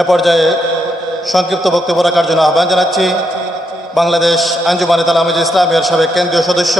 এ পর্যায়ে সংক্ষিপ্ত বক্তব্য রাখার জন্য আহ্বান জানাচ্ছি বাংলাদেশ আঞ্জুমান তালামিজ ইসলামের সাবেক কেন্দ্রীয় সদস্য,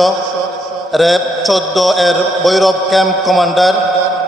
র্যাব চোদ্দ এর বৈরব ক্যাম্প কমান্ডার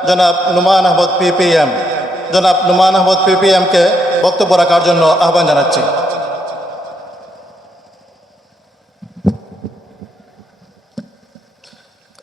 জনাব নুমান আহমদ পিপিএম। জনাব নুমান আহমদ পিপিএমকে বক্তব্য রাখার জন্য আহ্বান জানাচ্ছি।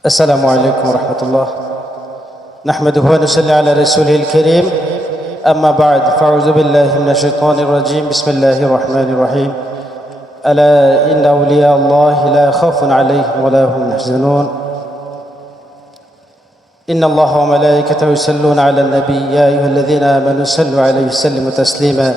আসসালামু আলাইকুম রহমতুল্লাহ। নাহমেদ হুয়ানুসাল্লাহ আল্লাহ রসুল করিম। أما بعد فأعوذ بالله من الشيطان الرجيم. بسم الله الرحمن الرحيم. ألا إن أولياء الله لا خوف عليهم ولا هم يحزنون. إن الله وملائكته يصلون على النبي يا أيها الذين آمنوا صلوا عليه وسلموا تسليما.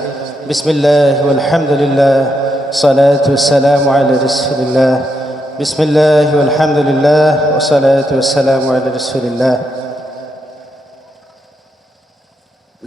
بسم الله والحمد لله. صلاة والسلام على رسول الله. بسم الله والحمد لله. والصلاة والسلام على رسول الله.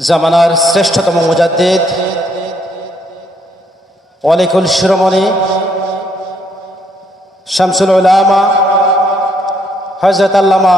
জামানার শ্রেষ্ঠতম মুজাদ্দিদ, ওয়ালিকুল শিরোমণি, শামসুল উলামা হজরত আল্লামা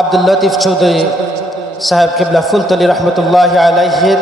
আব্দুল লতিফ চৌধুরী সাহেব কিবলা ফুলতলি রহমতুল্লাহ আলাইহির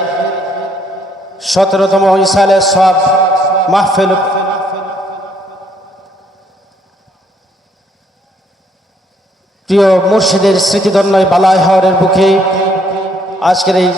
সতেরোতম ইসালে সব মাহফিল প্রিয় মুর্শিদের স্মৃতিধন্যয় বালায় হাওরের বুকে আজকের এই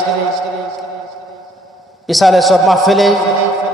ইসালে সব মাহফিলে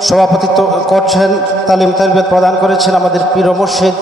সভাপতিত্ব করছেন তালিম তালবেদ প্রদান করেছেন আমাদের প্রিয় মুর্শিদ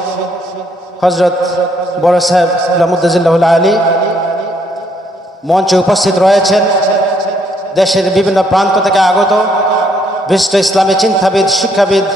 হজরত বড় সাহেব লামুদ্দিল্লাহুল আলী। মঞ্চে উপস্থিত রয়েছেন দেশের বিভিন্ন প্রান্ত থেকে আগত বিশিষ্ট ইসলামী চিন্তাবিদ, শিক্ষাবিদ,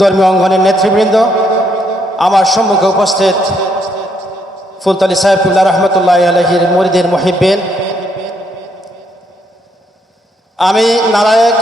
ধর্মীয় অঙ্গনের নেতৃবৃন্দ। আমার সম্মুখে উপস্থিত ফুলতলি সাহেবুল্লাহ রহমতুল্লাহ আলহির মরিদের মহিবিন আমি নারায়ক,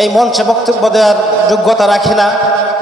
এই মঞ্চে বক্তব্য দেওয়ার যোগ্যতা রাখি না।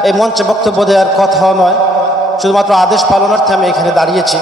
এই মঞ্চে বক্তব্য দেওয়ার কথাও নয়। শুধুমাত্র আদেশ পালনার্থে আমি এখানে দাঁড়িয়েছি।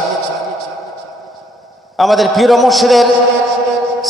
আমাদের পীর মুর্শিদের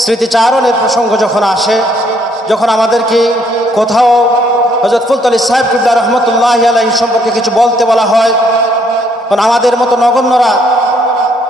স্মৃতিচারণের প্রসঙ্গ যখন আসে, যখন আমাদেরকে কোথাও হজরত ফুলতলি সাহেব কিবলা রহমতুল্লাহ আলহী সম্পর্কে কিছু বলতে বলা হয়, তখন আমাদের মতো নগণ্যরা,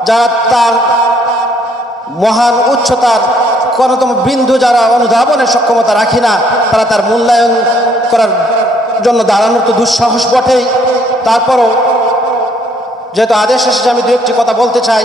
যারা তার মহান উচ্চতার কোনোতম বিন্দু যারা অনুধাবনের সক্ষমতা রাখি না, তারা তার মূল্যায়ন করার জন্য দাঁড়ানোর তো দুঃসাহস বটেই। তারপরও যেহেতু আদেশ এসেছে, আমি দু একটি কথা বলতে চাই।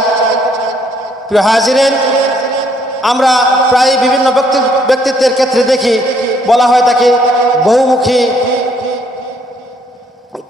প্রিয় হাজিরেন, আমরা প্রায় বিভিন্ন ব্যক্তি, ব্যক্তিত্বের ক্ষেত্রে দেখি, বলা হয় তাকে বহুমুখী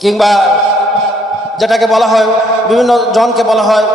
কিংবা যেটাকে বলা হয় বিভিন্ন জনকে বলা হয়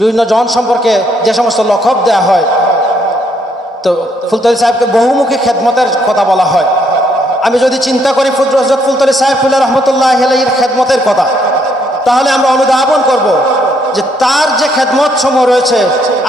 বিভিন্ন জন সম্পর্কে যে সমস্ত লক্ষব দেওয়া হয়, তো ফুলতলি সাহেবকে বহুমুখী খেদমতের কথা বলা হয়। আমি যদি চিন্তা করি হজরত ফুলতলি সাহেবুল্লাহ রহমতুল্লাহ আলহির খেদমতের কথা, তাহলে আমরা অনুধাবন করব যে তার যে খেদমত সমূহ রয়েছে,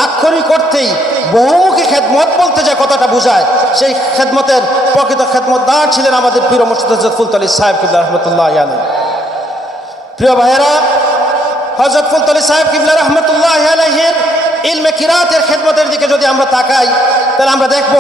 আক্ষরিক করতেই বহুমুখী খেদমত বলতে যে কথাটা বোঝায়, সেই খেদমতের প্রকৃত খেদমতদার ছিলেন আমাদের প্রিয় মুর্শিদ হজরত ফুলতলি সাহেব কিবলা রহমতুল্লাহ আলম প্রিয় ভাইয়েরা হজরত ফুলতলি সাহেব কিবলা রহমতুল্লাহ আলহের ইলমে কিরাতের খেদমতের দিকে যদি আমরা তাকাই, তাহলে আমরা দেখব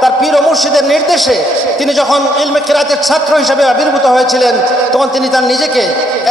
তার পীর মুর্শিদের নির্দেশে তিনি যখন ইলমে কিরাতের ছাত্র হিসেবে আবির্ভূত হয়েছিলেন, তখন তিনি তার নিজেকে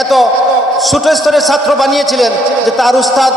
এত ছোট স্তরের ছাত্র বানিয়েছিলেন যে তার উস্তাদ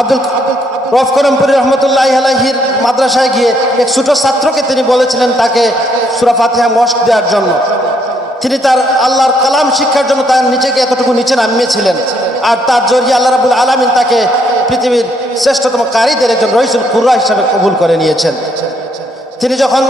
আব্দুল রফ করমপুরি রহমতুল্লাহ আলহির মাদ্রাসায় গিয়ে এক ছোট ছাত্রকে তিনি বলেছিলেন তাকে সুরা ফাতিহা মস্ক দেওয়ার জন্য। তিনি তার আল্লাহর কালাম শিক্ষার জন্য তার নিজেকে এতটুকু নিচে নামিয়েছিলেন। আর তার জরিয়ে আল্লাহ রাবুল আলমিন তাকে পৃথিবীর শ্রেষ্ঠতম কারীদের একজন রইসুল কুর্রা হিসাবে কবুল করে নিয়েছেন। তিনি যখন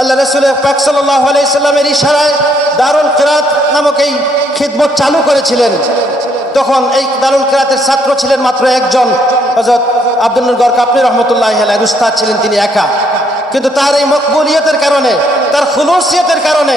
আল্লাহ রসুল পাক সাল্লাহ ইশারায় দারুল কেরাত নামক এই খিদমত চালু করেছিলেন, তখন এই দারুল কেরাতের ছাত্র ছিলেন মাত্র একজন। হজরত আব্দুল গর কাপনি রহমতুল্লাহ আলাই উস্তাদ ছিলেন তিনি একা। কিন্তু তার এই মকবুলিয়তের কারণে, তার খুলুসিয়তের কারণে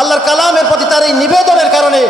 আল্লাহর কালামের প্রতি তার এই নিবেদনের কারণে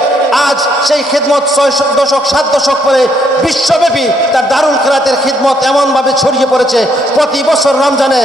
আজ সেই খিদমত ছয় দশক, সাত দশক পরে বিশ্বব্যাপী তার দারুল খেলাতের খিদমত এমনভাবে ছড়িয়ে পড়েছে। প্রতি বছর রমজানে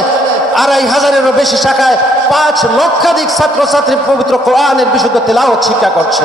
আড়াই হাজারেরও বেশি শাখায় পাঁচ লক্ষাধিক ছাত্রছাত্রী পবিত্র কোরআনের বিশুদ্ধ তেলাও শিক্ষা করছে।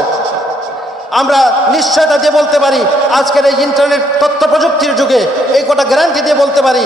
আমরা নিশ্চয়তা দিয়ে বলতে পারি, আজকের এই ইন্টারনেট তথ্য প্রযুক্তির যুগে এই কটা গ্যারান্টি দিয়ে বলতে পারি,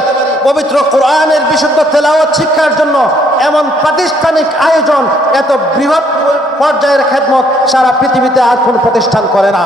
পবিত্র কোরআনের বিশুদ্ধ তেলাওয়াত শিক্ষার জন্য এমন প্রাতিষ্ঠানিক আয়োজন এত বৃহৎ পর্যায়ের খেদমত সারা পৃথিবীতে আর কোনো প্রতিষ্ঠান করে না।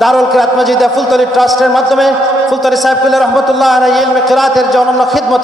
দারুল কিরাত মজিদে ফুলতলি ট্রাস্টের মাধ্যমে ফুলতলি সাহেবকুল্লাহ রহমতুল্লাহ ইলমে কিরাতের যে অনন্য খিদমত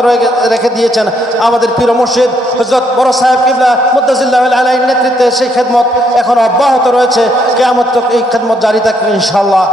রেখে দিয়েছেন আমাদের পীর মুর্শিদ হজরত বড় সাহেব কিবলা মুদ্দাজিল্লাহ আলাইর নেতৃত্বে সেই খেদমত এখন অব্যাহত রয়েছে। কেয়ামত তক এই খেদমত জারি থাকবে ইনশাল্লাহ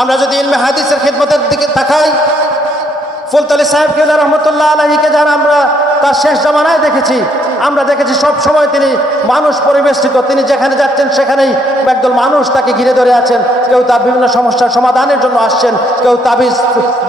আমরা যদি ইলমে হাদিসের খেদমতের দিকে তাকাই, ফুলতলি সাহেব কিবলা রহমতুল্লাহ আলহীকে যারা আমরা তার শেষ জমানায় দেখেছি আমরা দেখেছি সব সময় তিনি মানুষ পরিবেষ্টিত, তিনি যেখানে যাচ্ছেন সেখানেই একদল মানুষ তাকে ঘিরে ধরে আছেন। কেউ তার বিভিন্ন সমস্যার সমাধানের জন্য আসছেন, কেউ তাবিজ,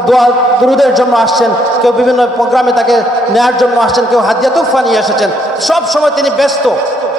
দোয়া, দুরুদের জন্য আসছেন, কেউ বিভিন্ন প্রোগ্রামে তাকে নেয়ার জন্য আসছেন, কেউ হাদিয়া তুফা নিয়ে এসেছেন। সব সময় তিনি ব্যস্ত।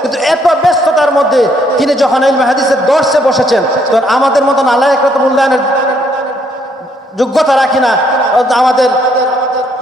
কিন্তু এত ব্যস্ততার মধ্যে তিনি যখন ইলমে হাদিসের দর্শে বসেছেন, তখন আমাদের মতন আল্লাহ একরত মূল্যায়নের যোগ্যতা রাখি না। আমাদের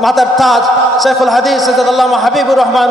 মাতার তাজ, শেখুল হাদিস হাবিবুর রহমান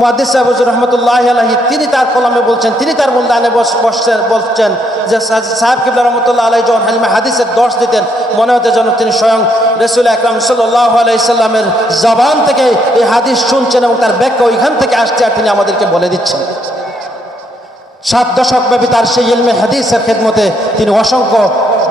মুহাদ্দিস সাহেব রহমতুল্লাহ আলহী তিনি তার কলমে বলছেন, তিনি তার মূল্যায়নে বসছেন, বলছেন যে সাহেব কিবলা রহমতুল্লাহ আলাই যখন হালমে হাদিসের দর্শ দিতেন, মনে হতে যেন তিনি স্বয়ং রসুল আকরাম সাল্লাহ আলাইসাল্লামের জবান থেকে এই হাদিস শুনছেন এবং তার ব্যাখ্যা ওইখান থেকে আসছে আর তিনি আমাদেরকে বলে দিচ্ছেন। সাত দশক ব্যাপী তার সেই ইলমে হাদিসের খেদমতে তিনি অসংখ্য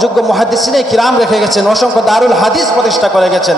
যোগ্য মহাদিসিনে কিরাম রেখে গেছেন, অসংখ্য দারুল হাদিস প্রতিষ্ঠা করে গেছেন।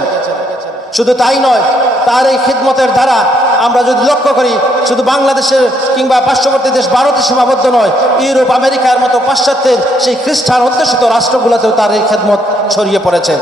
শুধু তাই নয়, তার এই খিদমতের দ্বারা আমরা যদি লক্ষ্য করি, শুধু বাংলাদেশের কিংবা পার্শ্ববর্তী দেশ ভারতে সীমাবদ্ধ নয়, ইউরোপ, আমেরিকার মতো পাশ্চাত্যের সেই খ্রিস্টান অধ্যুষিত রাষ্ট্রগুলোতেও তার এই খেদমত ছড়িয়ে পড়েছে।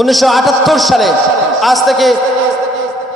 উনিশশো আটাত্তর সালে আজ থেকে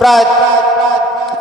প্রায়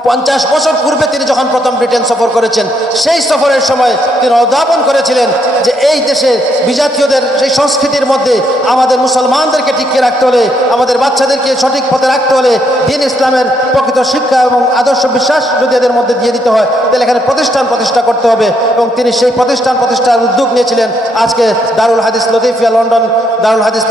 পঞ্চাশ বছর পূর্বে তিনি যখন প্রথম ব্রিটেন সফর করেছেন, সেই সফরের সময় তিনি উদ্যাপন করেছিলেন যে এই দেশে বিজাতীয়দের, সেই সংস্কৃতির মধ্যে আমাদের মুসলমানদেরকে টিকিয়ে রাখতে হলে, আমাদের বাচ্চাদেরকে সঠিক পথে রাখতে হলে দিন ইসলামের প্রকৃত শিক্ষা এবং আদর্শ বিশ্বাস যদি এদের মধ্যে দিয়ে দিতে হয়, তাহলে এখানে প্রতিষ্ঠান প্রতিষ্ঠা করতে হবে এবং তিনি সেই প্রতিষ্ঠান প্রতিষ্ঠার উদ্যোগ নিয়েছিলেন। আজকে দারুল হাদিস লতিফিয়া লন্ডন, দারুল হাদিস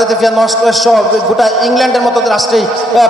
লতিফিয়া নস্ক সহ গোটা ইংল্যান্ডের মতো রাষ্ট্রেই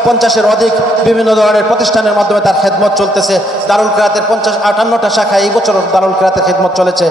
পঞ্চাশের অধিক বিভিন্ন ধরনের প্রতিষ্ঠানের মাধ্যমে তার খেদমত চলতেছে। দারুল কিরাতের পঞ্চাশ, আটান্নটা শাখা এই বছর দারুল কিরাতের খেদমত চলেছে।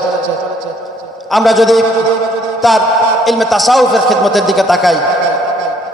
আমরা যদি তার ইলমে তাসাউফের খেদমতের দিকে তাকাই।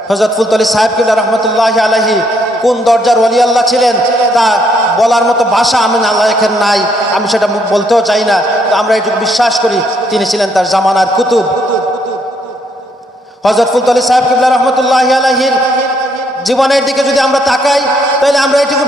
হজরত ফুলতলি সাহেব কিল্লা রহমতুল্লাহ আলহী কোন দরজার ওলি আল্লাহ ছিলেন? তা বলার মতো ভাষা আমি আল্লাহ এখানে নাই। আমি সেটা বলতেও চাই না। তো আমরা এটুকু বিশ্বাস করি, তিনি ছিলেন তার জামানার কুতুব। হজরত ফুলতলি সাহেব কিবলা রহমতুল্লাহ আলহির জীবনের দিকে যদি আমরা তাকাই, তাহলে আমরা এটুকু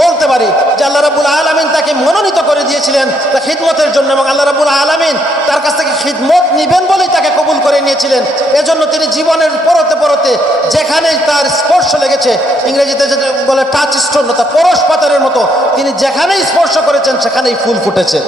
বলতে পারি যে আল্লাহ রাবুল আলমিন তাকে মনোনীত করে দিয়েছিলেন তার খিদমতের জন্য এবং আল্লাহ রাবুল আলমিন তার কাছ থেকে খিদমত নিবেন বলেই তাকে কবুল করে নিয়েছিলেন। এজন্য তিনি জীবনের পরতে পরতে যেখানেই তার স্পর্শ লেগেছে, ইংরেজিতে বলে টাচ স্টোন অর্থাৎ পরশ পাথরের মতো, তিনি যেখানেই স্পর্শ করেছেন সেখানেই ফুল ফুটেছে।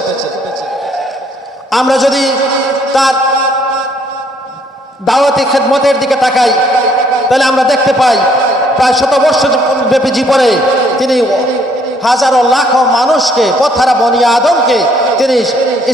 আমরা যদি তার দাওয়াতি খেদমতের দিকে তাকাই, তাহলে আমরা দেখতে পাই প্রায় শত বর্ষ ব্যাপী জীবনে তিনি হাজারো লাখো মানুষকে পথারা বনিয়া আদমকে তিনি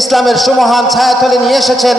ইসলামের সুমহান ছায়াতলে নিয়ে এসেছেন।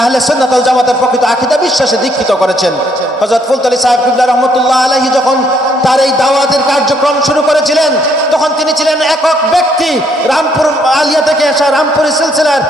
আহলে সুন্নাতল জামাতের প্রকৃত আখিদা বিশ্বাসে দীক্ষিত করেছেন। হজরত ফুলতলি সাহেব কিবলা রহমতুল্লাহ আলহী যখন তার এই দাওয়াতের কার্যক্রম শুরু করেছিলেন, তখন তিনি ছিলেন একক ব্যক্তি রামপুর আলিয়া থেকে আসা রামপুরি সিলসিলার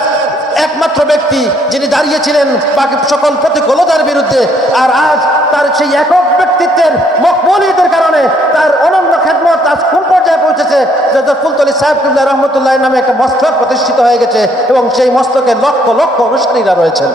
একমাত্র ব্যক্তি যিনি দাঁড়িয়েছিলেন বাকি সকল প্রতিকূলতার বিরুদ্ধে। আর আজ তার সেই একক ব্যক্তিত্বের মকবুলিয়তের কারণে তার অনন্য খেদমত আজ কোন পর্যায়ে পৌঁছেছে? যে ফুলতলি সাহেব কিবলা রহমতুল্লাহ নামে একটা মস্তক প্রতিষ্ঠিত হয়ে গেছে এবং সেই মস্তকে লক্ষ লক্ষ অনুসারীরা রয়েছেন।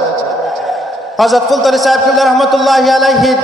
হজরত ফুলতলি সাহেব কিবলা রহমতুল্লাহ আলাইহির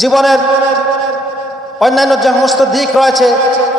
জীবনের অন্যান্য যে সমস্ত দিক রয়েছে,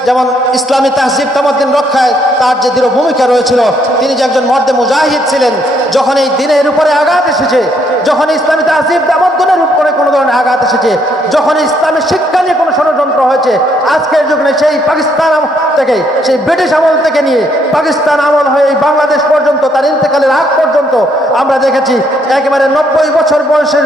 যেমন ইসলামী তাহজিব তামদ্দিন রক্ষায় তার যে দৃঢ় ভূমিকা রয়েছিল, তিনি যে একজন মর্দে মুজাহিদ ছিলেন, যখন এই দিনের উপরে আঘাত এসেছে, যখন ইসলামী তাহজিব তামদ্দিনের উপরে কোনো ধরনের আঘাত এসেছে। যখন ইসলামী শিক্ষা নিয়ে কোনো ষড়যন্ত্র হয়েছে, আজকের যুগে সেই পাকিস্তান থেকে, সেই ব্রিটিশ আমল থেকে নিয়ে পাকিস্তান আমল হয়ে এই বাংলাদেশ পর্যন্ত, তার ইন্তেকালের আগ পর্যন্ত আমরা দেখেছি, একেবারে নব্বই বছর বয়সের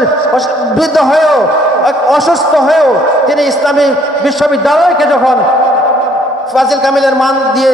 বৃদ্ধ হয়েও অসুস্থ হয়েও তিনি ইসলামী বিশ্ববিদ্যালয়কে যখন ফাজিল কামিলের মান দিয়ে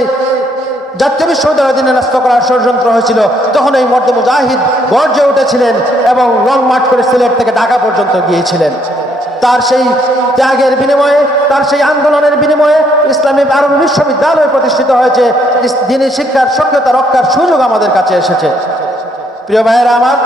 জাতীয় বিশ্ববিদ্যালয় দিনে নষ্ট করার ষড়যন্ত্র হয়েছিল। তখন এই মর্দে মুজাহিদ গর্জে উঠেছিলেন এবং লং মার্চ করে সিলেট থেকে ঢাকা পর্যন্ত গিয়েছিলেন। তার সেই ত্যাগের বিনিময়ে, তার সেই আন্দোলনের বিনিময়ে ইসলামী আরবি বিশ্ববিদ্যালয় প্রতিষ্ঠিত হয়েছে। দিনী শিক্ষার সক্রিয়তা রক্ষার সুযোগ আমাদের কাছে এসেছে। প্রিয় ভাইয়েরা আমার,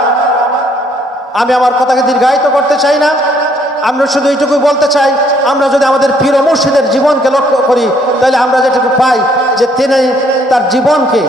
আমি আমার কথাকে দীর্ঘায়িত করতে চাই না। আমরা শুধু এইটুকুই বলতে চাই, আমরা যদি আমাদের পীর ও মুর্শিদের জীবনকে লক্ষ্য করি, তাহলে আমরা যেটুকু পাই যে তিনি তার জীবনকে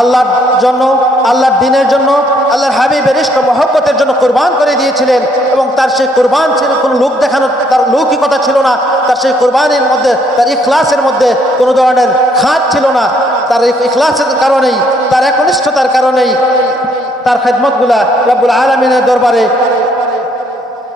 আল্লাহর জন্য, আল্লাহর দিনের জন্য, আল্লাহর হাবিবের ইষ্ট মহব্বতের জন্য কোরবান করে দিয়েছিলেন এবং তার সেই কোরবান ছিল কোনো লোক দেখানোর তার লৌকিকতা ছিল না। তার সেই কোরবানির মধ্যে, তার ইখলাসের মধ্যে কোনো ধরনের খাত ছিল না। তার ইখলাসের কারণেই, তার একনিষ্ঠতার কারণেই, তার খেদমতগুলা রব্বুল আলমিনের দরবারে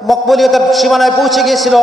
মকবুলিয়তের সীমানায় পৌঁছে গিয়েছিল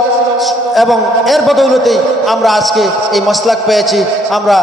এবং এর বদৌলতেই আমরা আজকে এই মসলাক পেয়েছি। আমরা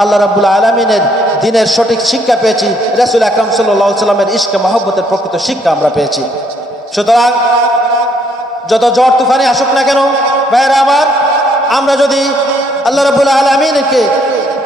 আল্লাহ রাব্বুল আলমিনের দিনের সঠিক শিক্ষা পেয়েছি। রাসুল আকরম সাল্লাহ সাল্লামের মহব্বতের প্রকৃত শিক্ষা আমরা পেয়েছি। সুতরাং যত জ্বর তুফানি আসুক না কেন, ভাইয়েরা আমার, আমরা যদি আল্লাহ রাবুল আলমিনকে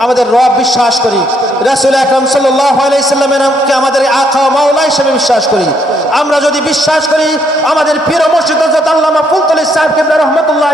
আমাদের রব বিশ্বাস করি, রাসুল আকরম সাল্লাহ আলাইসাল্লামকে আমাদের আখা মাওলা হিসেবে বিশ্বাস করি, আমরা যদি বিশ্বাস করি, আমাদের প্রিয় মসজিদ আল্লামা ফুলতলি সাহেব রহমতুল্লাহ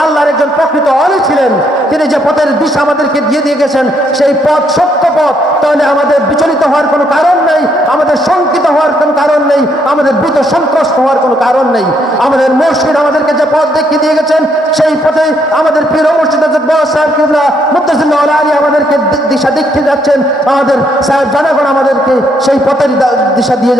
আল্লাহর একজন প্রকৃত অলি ছিলেন। তিনি যে পথের দিশা আমাদেরকে দিয়ে দিয়ে গেছেন, সেই পথ সত্য পথ, তাহলে আমাদের বিচলিত হওয়ার কোনো কারণ নেই, আমাদের শঙ্কিত হওয়ার কোনো কারণ নেই, আমাদের ভীত সন্ত্রস্ত হওয়ার কোনো কারণ নেই। আমাদের মসজিদ আমাদেরকে যে পথ দেখিয়ে দিয়ে গেছেন, সেই পথে আমাদের প্রিয় মসজিদ বড় সাহেব কিবলা মুত্তাজিল্লাহ আলী আমাদেরকে দিশা দেখিয়ে যাচ্ছেন, আমাদের সাহেব জনগণ আমাদেরকে সেই পথের দিশা দিয়ে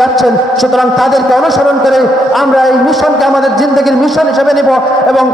যাচ্ছেন। সুতরাং তাদেরকে অনুসরণ করে আমরা এই মিশনকে আমাদের জিন্দগির মিশন হিসেবে নেব এবং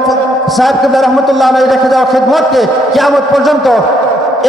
সাহেব কিবলা রহমতুল্লাহ আলাই রেখে যাওয়া খেদমতকে কিয়ামত পর্যন্ত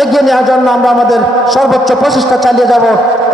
এগিয়ে নেওয়ার জন্য আমরা আমাদের সর্বোচ্চ প্রচেষ্টা চালিয়ে যাব।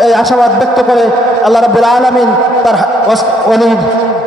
এই আশাবাদ ব্যক্ত করে আল্লাহ রাবুল আলমিন তার অলির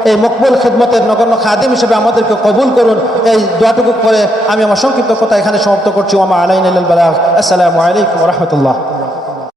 এই মকবুল খেদমতের নগণ্য খাদিম হিসেবে আমাদেরকে কবুল করুন। এই দোয়াটুকু করে আমি আমার সংক্ষিপ্ত কথা এখানে সমাপ্ত করছি। আমা আলাইন আসসালামু আলাইকুম রহমতুল্লাহ।